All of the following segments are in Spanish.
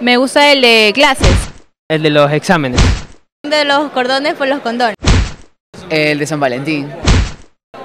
Me gusta el de clases. El de los exámenes. De los cordones por los condones. El de San Valentín.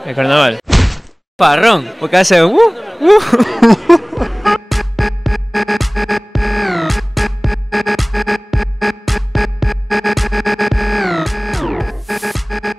El carnaval. Parrón, porque hace uh, uh.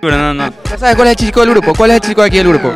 Pero no, no. ¿No sabes cuál es el chico del grupo? ¿Cuál es el chico de aquí del grupo?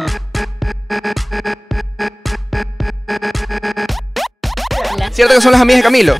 ¿Cierto que son las amigas de Camilo?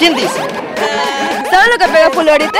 ¿Quién dice? ¿Sabes lo que pegó Fulvio ahorita?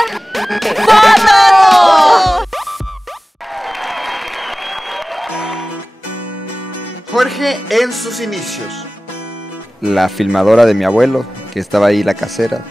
Jorge en sus inicios. la filmadora de mi abuelo, que estaba ahí la casera,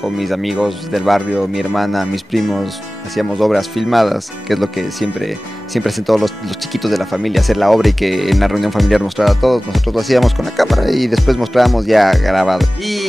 con mis amigos del barrio, mi hermana, mis primos, hacíamos obras filmadas, que es lo que siempre, siempre hacen todos los, los chiquitos de la familia, hacer la obra y que en la reunión familiar mostrar a todos. Nosotros lo hacíamos con la cámara y después mostrábamos ya grabado. ¿Y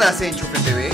nace Enchufe TV?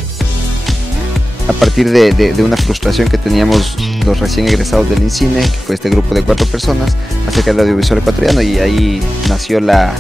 A partir de, de- de una frustración que teníamos los recién egresados del INCINE, que fue este grupo de cuatro personas, acerca del audiovisual ecuatoriano y ahí nació la,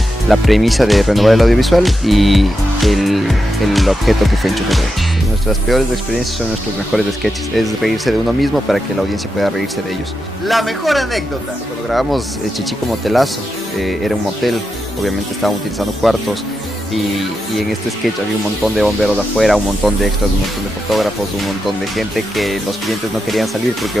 la premisa de renovar el audiovisual y el, el objeto que fue Enchufe TV. Nuestras peores experiencias son nuestros mejores sketches, es reírse de uno mismo para que la audiencia pueda reírse de ellos. La mejor anécdota. Cuando grabamos eh, Chichico Motelazo, eh, era un motel, obviamente estábamos utilizando cuartos y, y en este sketch había un montón de bomberos afuera, un montón de extras, un montón de fotógrafos, un montón de gente que los clientes no querían salir porque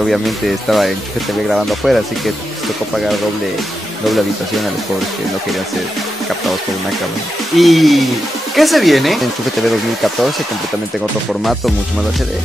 obviamente estaba en TV grabando afuera, así que tocó pagar doble, doble habitación a los pobres que no querían ser captados por una cámara. ¿Y qué se viene? En Chufe TV 2014, completamente en otro formato, mucho más HD,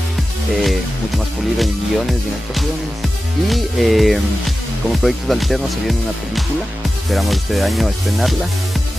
eh, mucho más pulido en guiones y en actuaciones. Y eh, como proyectos alternos se viene una película, esperamos este año estrenarla,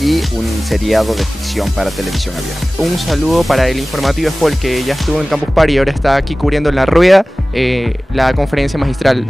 y un seriado de ficción para televisión abierta. Un saludo para el informativo Spol que ya estuvo en Campus Party y ahora está aquí cubriendo en la rueda eh, la conferencia magistral.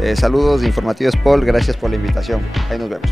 Eh, saludos de Informativos Paul, gracias por la invitación. Ahí nos vemos.